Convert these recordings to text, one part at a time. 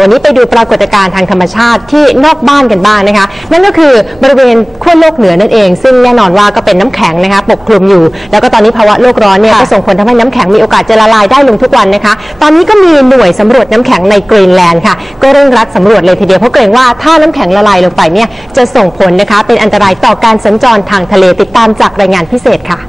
วันนี้ไปดูปรากฏการณ์ทางธรรมชาติที่นอกบ้านกันบ้างนะคะ นั่นก็คือบริเวณขั้วโลกเหนือนั่นเอง ซึ่งแน่นอนว่าก็เป็นน้ำแข็งนะคะปกคลุมอยู่ แล้วก็ตอนนี้ภาวะโลกร้อนเนี่ยค่ะก็ส่งผลทำให้น้ำแข็งมีโอกาสจะละลายได้ลงทุกวันนะคะ ตอนนี้ก็มีหน่วยสำรวจน้ำแข็งในกรีนแลนด์ค่ะ ก็เร่งรัดสำรวจเลยทีเดียวเพราะเกรงว่าถ้าน้ำแข็งละลายลงไปเนี่ยจะส่งผลนะคะเป็นอันตรายต่อการสัญจรทางทะเลติดตามจากรายงานพิเศษค่ะ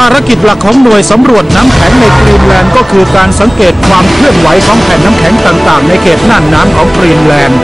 ภารกิจหลักของหน่วยสำรวจน้ำแข็งในกรีนแลนด์ก็คือการสังเกตความเคลื่อนไหวของแผ่นน้ำแข็งต่างๆ ในเขตน่านน้ำของกรีนแลนด์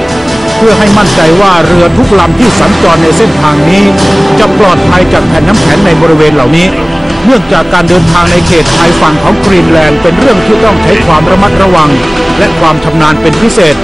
เพื่อให้มั่นใจว่าเรือทุกลำที่สัญจรในเส้นทางนี้ จะปลอดภัยจากแผ่นน้ำแข็งในบริเวณเหล่านี้ เนื่องจากการเดินทางในเขตชายฝั่งของกรีนแลนด์เป็นเรื่องที่ต้องใช้ความระมัดระวัง และความชำนาญเป็นพิเศษ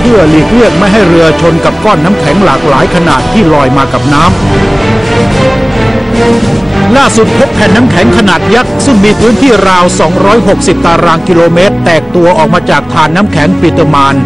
เพื่อหลีกเลี่ยงไม่ให้เรือชนกับก้อนน้ำแข็งหลากหลายขนาดที่ลอยมากับน้ำ ล่าสุดพบแผ่นน้ำแข็งขนาดยักษ์ ซึ่งมีพื้นที่ราว 260 ตารางกิโลเมตร แตกตัวออกมาจากฐานน้ำแข็งปีเตอร์มาน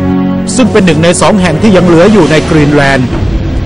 ซึ่งเป็นหนึ่งในสองแห่งที่ยังเหลืออยู่ในกรีนแลนด์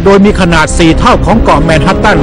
โดยมีขนาด 4 เท่าของเกาะแมนฮัตตัน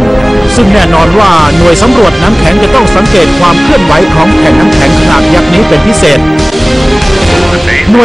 ซึ่งแน่นอนว่าหน่วยสำรวจน้ำแข็งจะต้องสังเกตความเคลื่อนไหวของแผ่นน้ำแข็งขนาดยักษ์นี้เป็นพิเศษ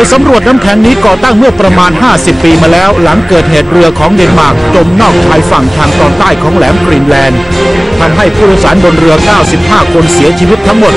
วยสำรวจน้ำแข็งนี้ก่อตั้งเมื่อประมาณ 50 ปีมาแล้ว หลังเกิดเหตุเรือของเดนมาร์กจมนอกชายฝั่งทางตอนใต้ของแหลมกรีนแลนด์ทำให้ผู้โดยสารบนเรือ 95 คนเสียชีวิตทั้งหมด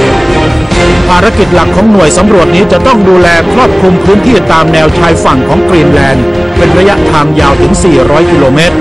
ภารกิจหลักของหน่วยสำรวจนี้จะต้องดูแลครอบคลุมพื้นที่ตามแนวชายฝั่งของกรีนแลนด์ เป็นระยะทางยาวถึง 400 กิโลเมตร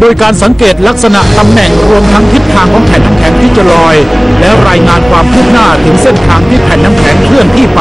โดยการสังเกตลักษณะตำแหน่งรวมทั้งทิศทางของแผ่นน้ำแข็งที่จะลอย และรายงานความคืบหน้าถึงเส้นทางที่แผ่นน้ำแข็งเคลื่อนที่ไป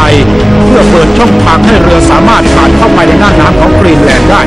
เพื่อเปิดช่องทางให้เรือสามารถผ่านเข้าไปในหน้าน้ำของกรีนแลนด์ได้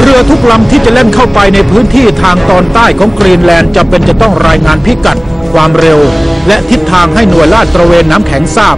เรือทุกลำที่จะเล่นเข้าไปในพื้นที่ทางตอนใต้ของกรีนแลนด์จำเป็นจะต้องรายงานพิกัด ความเร็ว และทิศทางให้หน่วยลาดตระเวนน้ำแข็งทราบ